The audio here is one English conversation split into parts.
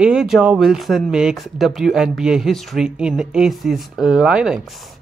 A'ja Wilson makes WNBA history in Aces Lynx.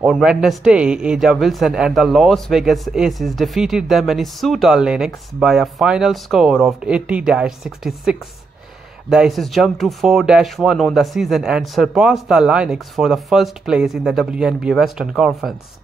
On Wednesday, A'ja Wilson and the Las Vegas Aces defeated the Minnesota Lynx by a final score of 80-66. The Aces jumped to 4-1 on the season and surpassed the Lynx for the first place in the WNBA Western Conference.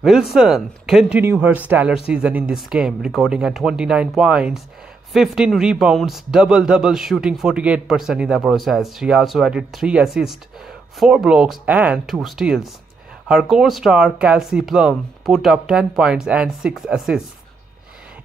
Wilson continued her stellar season in this game, recording at 29 points, 15 rebounds, double-double shooting 48% in the process. She also added 3 assists, 4 blocks and 2 steals. Her co-star Kelsey Plum put up 10 points and 6 assists.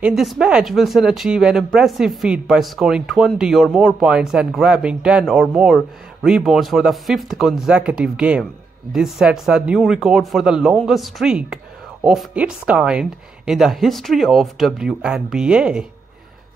In this match, Wilson achieved an impressive feat by scoring 20 or more points and grabbing 10 or more rebounds for the fifth consecutive game. This sets a new record for the longest streak of its kind in the history of WNBA.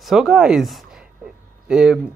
So, guys, um,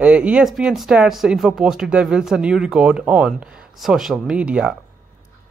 uh, ESPN Stats Info posted the Wilson new record on social media.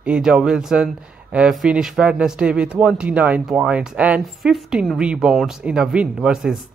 A'ja Wilson uh, finished Wednesday with 29 points and 15 rebounds in a win versus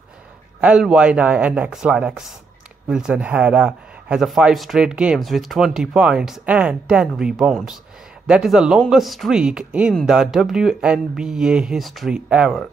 LY9 Lynx. Wilson had a has a five straight games with 20 points and 10 rebounds. That is the longest streak in the WNBA history ever.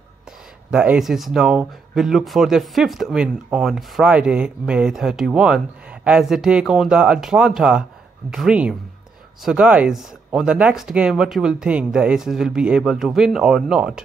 The Aces now will look for their fifth win on Friday, May 31, as they take on the Atlanta Dream. So, guys, on the next game, what you will think? The Aces will be able to win or not,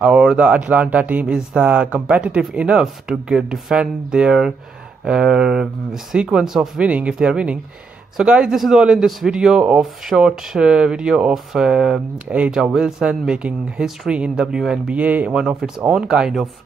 or the Atlanta team is the competitive enough to defend their uh, sequence of winning if they are winning so guys this is all in this video of short uh, video of um, A'ja Wilson making history in WNBA one of its own kind of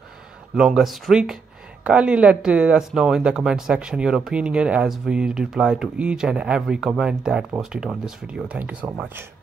longest streak. Kindly let uh, us know in the comment section your opinion as we reply to each and every comment that posted on this video. Thank you so much